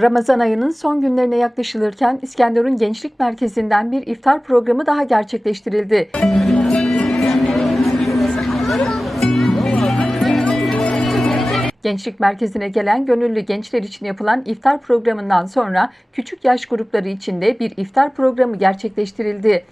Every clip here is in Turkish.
Ramazan ayının son günlerine yaklaşılırken İskenderun Gençlik Merkezi'nden bir iftar programı daha gerçekleştirildi. Gençlik Merkezi'ne gelen gönüllü gençler için yapılan iftar programından sonra küçük yaş grupları içinde bir iftar programı gerçekleştirildi.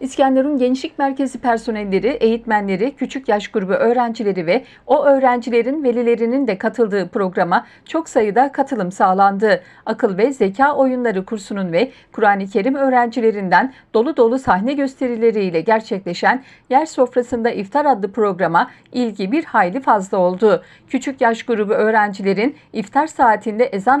İskenderun Gençlik Merkezi personelleri, eğitmenleri, küçük yaş grubu öğrencileri ve o öğrencilerin velilerinin de katıldığı programa çok sayıda katılım sağlandı. Akıl ve zeka oyunları kursunun ve Kur'an-ı Kerim öğrencilerinden dolu dolu sahne gösterileriyle gerçekleşen Yer Sofrasında İftar adlı programa ilgi bir hayli fazla oldu. Küçük yaş grubu öğrencilerin iftar saatinde ezan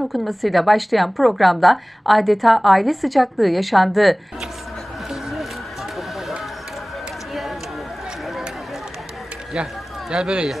okunmasıyla başlayan programda adeta aile sıcaklığı yaşandı. Gel. Gel böyle gel.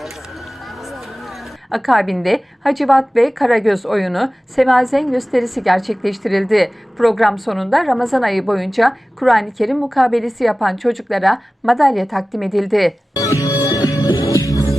Akabinde Hacivat ve Karagöz oyunu Semazen gösterisi gerçekleştirildi. Program sonunda Ramazan ayı boyunca Kur'an-ı Kerim mukabelesi yapan çocuklara madalya takdim edildi.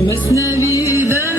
Mesnevi'den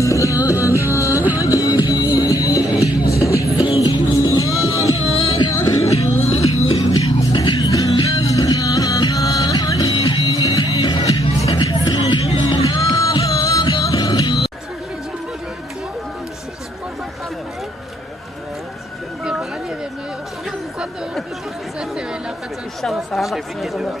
İnşallah sana da kısmet olur.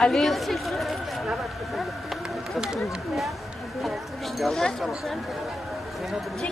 Ali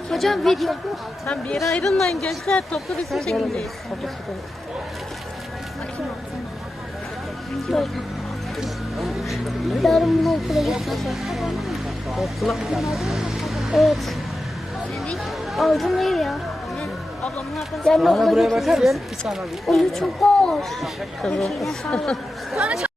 Hocam video. sen bir yere ayrılmayın gençler toplu resim çekindeyiz. Yarın bunu okula götüreceğim. Okula Evet. Aldın ev ya. Ablamın arkadaşı. Yarın okula Buraya bakar götüreceğim. mısın? Bir saniye. Uyu çok ağır. Kızım.